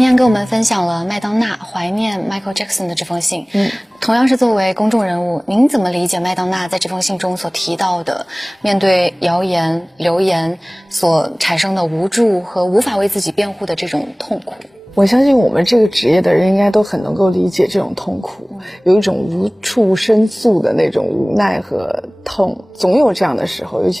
今天跟我们分享了麦当娜怀念 Michael Jackson 的这封信。嗯，同样是作为公众人物，您怎么理解麦当娜在这封信中所提到的，面对谣言、流言所产生的无助和无法为自己辩护的这种痛苦？我相信我们这个职业的人应该都很能够理解这种痛苦，有一种无处申诉的那种无奈和痛，总有这样的时候。尤其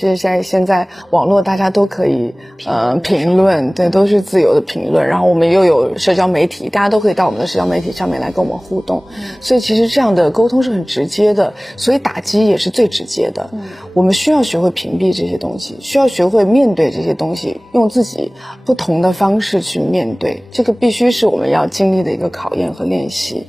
是在现在网络，大家都可以呃评论，对，都是自由的评论。然后我们又有社交媒体，大家都可以到我们的社交媒体上面来跟我们互动。所以其实这样的沟通是很直接的，所以打击也是最直接的。我们需要学会屏蔽这些东西，需要学会面对这些东西，用自己不同的方式去面对这个。必须是我们要经历的一个考验和练习。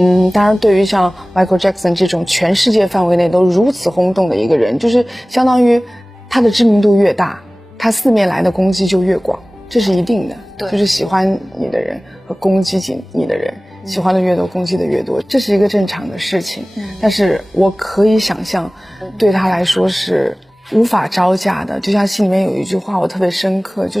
嗯，当然，对于像 Michael Jackson 这种全世界范围内都如此轰动的一个人，就是相当于他的知名度越大，他四面来的攻击就越广，这是一定的。对，就是喜欢你的人和攻击你的人，喜欢的越多，攻击的越多，这是一个正常的事情。嗯，但是我可以想象，对他来说是无法招架的。就像戏里面有一句话，我特别深刻，就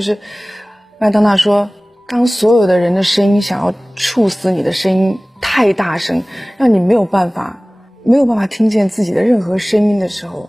是麦当娜说。当所有的人的声音想要处死你的声音太大声，让你没有办法没有办法听见自己的任何声音的时候，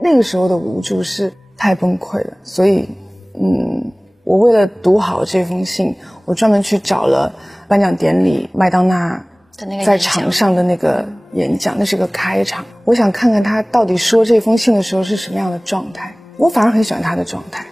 那个时候的无助是太崩溃了。所以，嗯，我为了读好这封信，我专门去找了颁奖典礼麦当娜在场上的那个演讲，那是个开场。我想看看他到底说这封信的时候是什么样的状态。我反而很喜欢他的状态。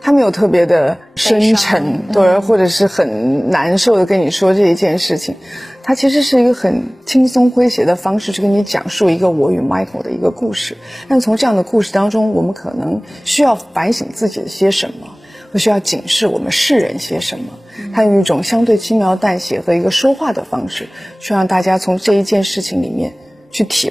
他没有特别的深沉，对，或者是很难受的跟你说这一件事情，他其实是一个很轻松诙谐的方式去跟你讲述一个我与 Michael 的一个故事。但从这样的故事当中，我们可能需要反省自己的些什么，或需要警示我们世人些什么。他用一种相对轻描淡写和一个说话的方式，去让大家从这一件事情里面去体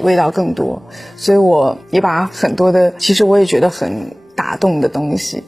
味到更多。所以我也把很多的，其实我也觉得很打动的东西。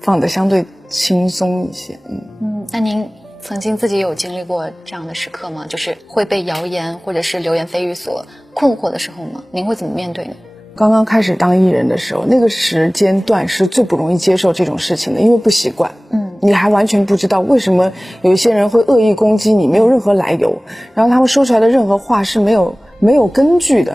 放的相对轻松一些，嗯嗯，那您曾经自己有经历过这样的时刻吗？就是会被谣言或者是流言蜚语所困惑的时候吗？您会怎么面对呢？刚刚开始当艺人的时候，那个时间段是最不容易接受这种事情的，因为不习惯，嗯，你还完全不知道为什么有一些人会恶意攻击你，没有任何来由，然后他们说出来的任何话是没有没有根据的，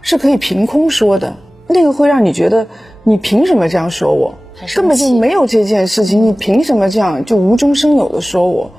是可以凭空说的，那个会让你觉得你凭什么这样说我？根本就没有这件事情，你凭什么这样就无中生有的说我？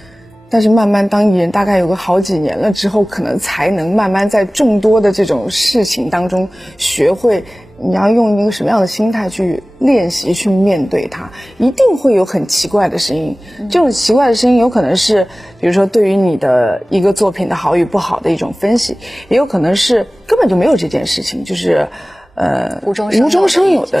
但是慢慢当艺人，大概有个好几年了之后，可能才能慢慢在众多的这种事情当中，学会你要用一个什么样的心态去练习去面对它。一定会有很奇怪的声音，这种奇怪的声音有可能是，比如说对于你的一个作品的好与不好的一种分析，也有可能是根本就没有这件事情，就是。呃，无中生有的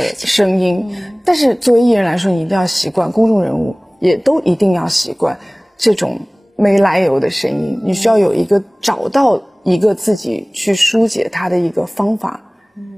声音，但是作为艺人来说，你一定要习惯；公众人物也都一定要习惯这种没来由的声音。你需要有一个找到一个自己去疏解它的一个方法，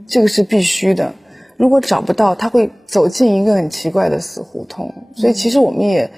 这个是必须的。如果找不到，他会走进一个很奇怪的死胡同。所以，其实我们也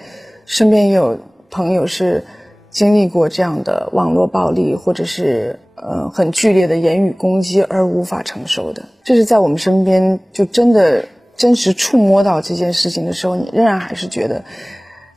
身边也有朋友是经历过这样的网络暴力，或者是。呃，很剧烈的言语攻击而无法承受的，这是在我们身边就真的真实触摸到这件事情的时候，你仍然还是觉得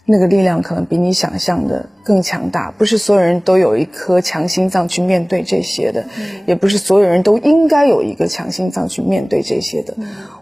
那个力量可能比你想象的更强大。不是所有人都有一颗强心脏去面对这些的，也不是所有人都应该有一个强心脏去面对这些的。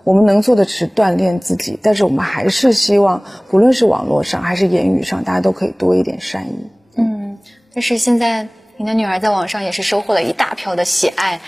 我们能做的只是锻炼自己，但是我们还是希望，不论是网络上还是言语上，大家都可以多一点善意。嗯，但是现在。你的女儿在网上也是收获了一大票的喜爱，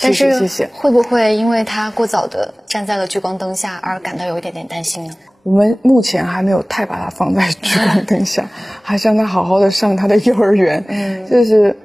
但是会不会因为她过早的站在了聚光灯下而感到有一点点担心呢？我们目前还没有太把她放在聚光灯下，还是让她好好的上她的幼儿园。嗯，就是。